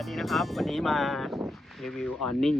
ัสดีนะครับ วันนี้มารีวิวออนนิ่ง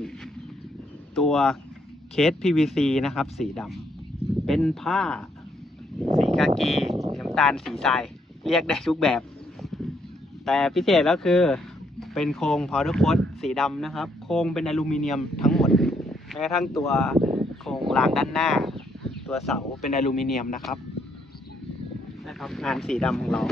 ตัวเคส PVC นะครับ สีดำเป็นผ้า สีกากีน้ำตาลสีทราย เรียกได้ทุกแบบ แต่พิเศษก็คือเป็นโครงพาวเดอร์โคตสีดำนะครับ โครงเป็นอลูมิเนียมทั้งหมดแม้กระทั่งตัวโครงรางด้านหน้า ตัวเสาเป็นอลูมิเนียมนะครับนะครับ งานสีดำของเรา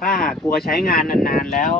ถ้ากลัวใช้งานนานๆแล้ว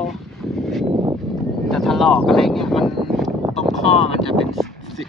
จะถลอกอะไรเงี้ยมันตรงข้อมันจะเป็น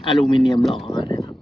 อลูมิเนียมหล่อมานะครับ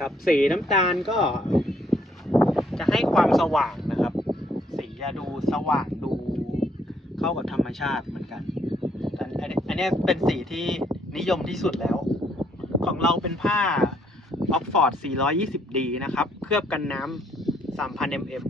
กับสีน้ำตาลก็ จะให้ความสว่างนะครับ สีจะดูสว่างดูเข้ากับธรรมชาติเหมือนกันแต่อันนี้เป็นสีที่นิยมที่สุดแล้ว ของเราเป็นผ้า ออกฟอร์ด 420D นะครับ เคลือบกันน้ำ3,000 mm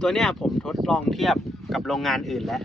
ตัวเนี้ยผมทดลองเทียบกับโรงงานอื่นแล้ว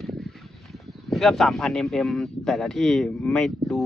เคลือบ 3,000 mm แต่ละที่ไม่ดู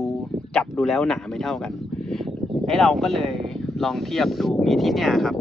จับดูแล้วหนาไม่เท่ากันให้เราก็เลยลองเทียบดูมีที่เนี่ยครับ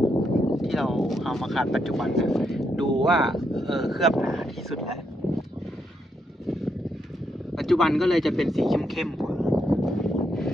ที่เราเอามาขัดปัจจุบันเนี่ยดูว่าเออเคลือบหนาที่สุดแล้ว ปัจจุบันก็เลยจะเป็นสีเข้มๆกว่า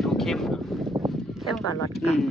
ดูเข้มเนอะเข้มกว่าล็อตอืเก่าม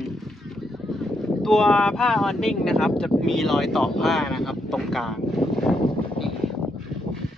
ตัวผ้าออนนิ่งนะครับ จะมีรอยต่อผ้านะครับ ตรงกลาง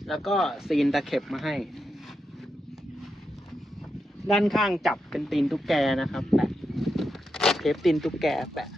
แล้วก็ซีนตะเข็บมาให้ ด้านข้างจับเป็นตีนตุ๊กแกนะครับ แปะเทปตีนตุ๊กแกแปะ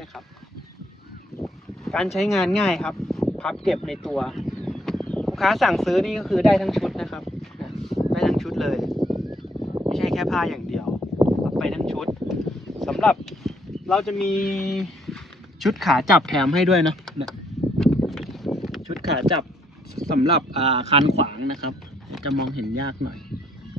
นะครับ การใช้งานง่ายครับ พับเก็บในตัวลูกค้าสั่งซื้อนี่ก็คือได้ทั้งชุดนะครับได้ทั้งชุดเลย ไม่ใช่แค่ผ้าอย่างเดียวรับไปทั้งชุดสำหรับเราจะมีชุดขาจับแถมให้ด้วยนะเนี่ยชุดขาจับสำหรับอ่าคานขวางนะครับ จะมองเห็นยากหน่อย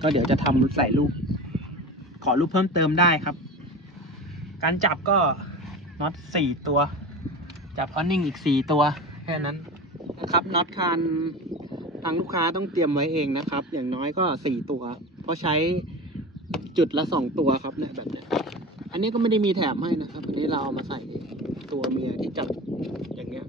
ก็เดี๋ยวจะทำใส่รูปขอรูปเพิ่มเติมได้ครับ การจับก็น็อตสี่ตัว จับออนนิ่งอีกสี่ตัว แค่นั้นนะครับน็อตคานทางลูกค้าต้องเตรียมไว้เองนะครับ อย่างน้อยก็สี่ตัว เพราะใช้จุดละสองตัวครับเนี่ยแบบเนี้ย นนี้ก็ไม่ได้มีแถมให้นะครับ อันนี้เราเอามาใส่ตัวเมียที่จับอย่างเงี้ย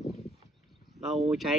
เราใช้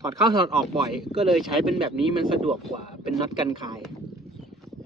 ถอดเข้าถอดออกบ่อย ก็เลยใช้เป็นแบบนี้มันสะดวกกว่า เป็นน็อตกันคาย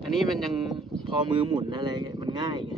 อันนี้มันยังพอมือหมุนอะไรเงี้ยมันง่ายไง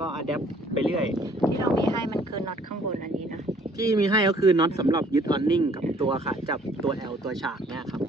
ก็อัดแอปไปเรื่อย ที่เรามีให้มันคือน็อตข้างบนอันนี้นะ ที่มีให้ก็คือน็อตสำหรับยึดออนนิ่งกับตัวขาจับตัว L ตัวฉากเนะครับ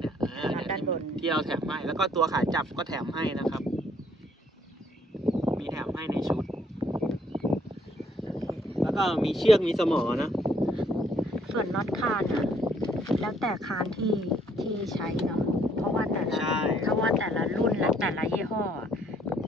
เนี่ยเออน็อตด้านบนที่เราแถมให้ แล้วก็ตัวขาจับก็แถมให้นะครับ มีแถมให้ในชุด แล้วก็มีเชือกมีสมอนะ ส่วนน็อตคานอะ แล้วแต่คานที่ที่ใช้เนาะเพราะว่าแต่ละใช่ เพราะว่าแต่ละรุ่นและแต่ละยี่ห้อ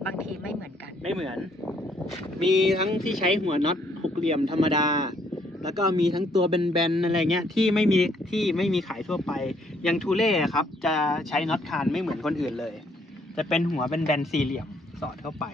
บางทีไม่เหมือนกัน ไม่เหมือน มีทั้งที่ใช้หัวน็อตหกเหลี่ยมธรรมดา แล้วก็มีทั้งตัวแบนๆอะไรเงี้ยที่ไม่มีที่ไม่มีขายทั่วไป อย่างทูเล่ครับ จะใช้น็อตคานไม่เหมือนคนอื่นเลย จะเป็นหัวเป็นแบนสี่เหลี่ยมสอดเข้าไป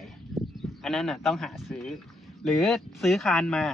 อันนั้นน่ะต้องหาซื้อ หรือซื้อคานมา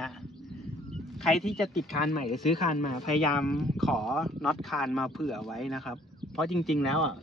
ใครที่จะติดคานใหม่หรือซื้อคานมา พยายามขอน็อตคานมาเผื่อไว้นะครับ เพราะจริง ๆ แล้วอะ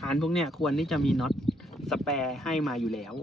คานพวกเนี้ยควรที่จะมีน็อตสแปร์ให้มาอยู่แล้ว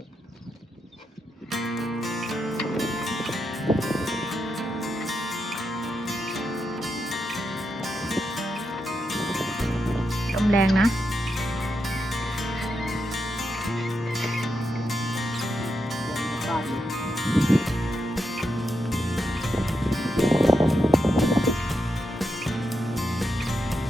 ลมแรงนะ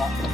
啊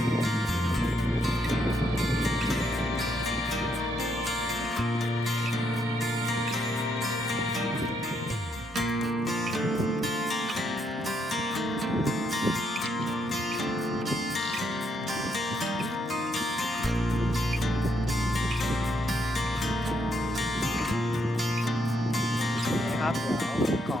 นะครับเดี๋ยวขอ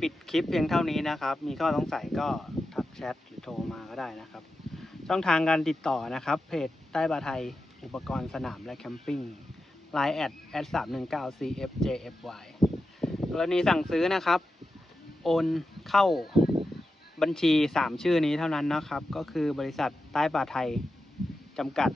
ปิดคลิปเพียงเท่านี้นะครับ มีข้อสงสัยก็ทักแชทหรือโทรมาก็ได้นะครับ ช่องทางการติดต่อนะครับ เพจใต้บาไทย อุปกรณ์สนามและแคมปิ้ง Line แอดแอดสามหนึ่งเก้า cfjfy กรณีสั่งซื้อนะครับ โอนเข้าบัญชีสามชื่อนี้เท่านั้นนะครับ ก็คือบริษัทใต้บาไทยจำกัด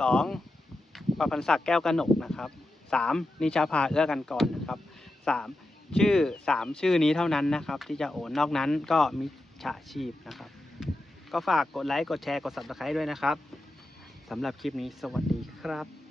สองประพันศักดิ์แก้วกระหนกนะครับ สามนิชาภาเอื้อกันก่อนนะครับสามชื่อสามชื่อนี้เท่านั้นนะครับ ที่จะโอนนอกนั้นก็มิจฉาชีพนะครับ ก็ฝากกดไลค์ กดแชร์ กด subscribe ด้วยนะครับสำหรับคลิปนี้สวัสดีครับ